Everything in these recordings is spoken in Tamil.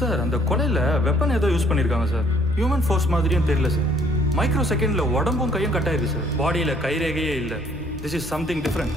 சார் அந்த கொலையில் வெப்பன் ஏதோ யூஸ் பண்ணியிருக்காங்க சார். ஹியூமன் ஃபோர்ஸ் மாதிரியும் தெரியல சார். மைக்ரோ செகண்டில் உடம்பும் கையும் கட்டாயிருக்கு சார். பாடியில் கைரேகையே இல்லை. This is something different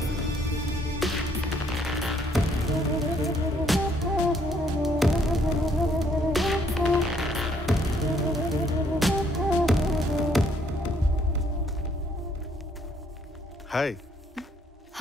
hi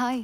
hi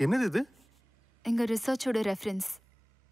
என்னது இது? எங்க ரிசர்ச்சோட ரெஃபரன்ஸ்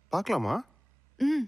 பார்க்கலாமா? ம்.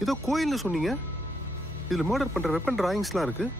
ஏதோ கோயில்னு சொன்னீங்க. இதுல மர்டர் பண்ற வெப்பன் டிராயிங்ஸ்லாம் இருக்கு.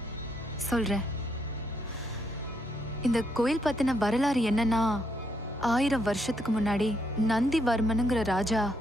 சொல்றேன். இந்த கோயில் பத்தின வரலாறு என்னன்னா ஆயிரம் வருஷத்துக்கு முன்னாடி நந்திவர்மனுங்கிற ராஜா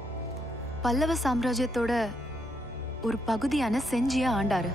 பல்லவ சாம்ராஜ்யத்தோட ஒரு பகுதியான செஞ்சிய ஆண்டாரு.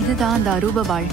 இதுதான் அந்த அரூப வாழ்.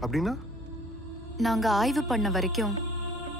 அப்படின்னா? நாங்க ஆய்வு பண்ண வரைக்கும்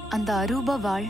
அந்த அரூப வாழ்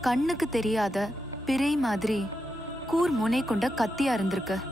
கண்ணுக்கு தெரியாத பிறை மாதிரி கூர் முனை கொண்ட கத்தியா இருந்திருக்கு.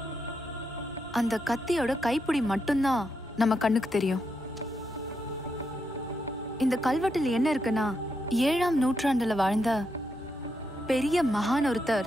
அந்த கத்தியோட கைப்பிடி மட்டும்தான் நம்ம கண்ணுக்கு தெரியும். இந்த கல்வெட்டில் என்ன இருக்குன்னா ஏழாம் நூற்றாண்டுல வாழ்ந்த பெரிய மகான் ஒருத்தர்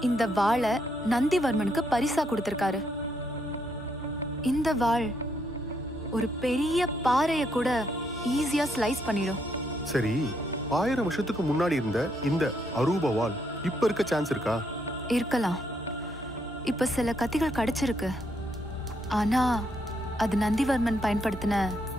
இந்த வாளை நந்திவர்மனுக்கு பரிசா கொடுத்திருக்காரு. இந்த வாள் ஒரு பெரிய பாறையை கூட ஈஸியா ஸ்லைஸ் பண்ணிடும். சரி ஆயிரம் வருஷத்துக்கு முன்னாடி இருந்த இந்த அரூப வால் இப்ப இருக்க சான்ஸ் இருக்கா? இருக்கலாம். இப்ப சில கத்திகள் கிடைச்சிருக்கு. ஆனா அது நந்திவர்மன் பயன்படுத்தின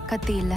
கத்தி இல்ல.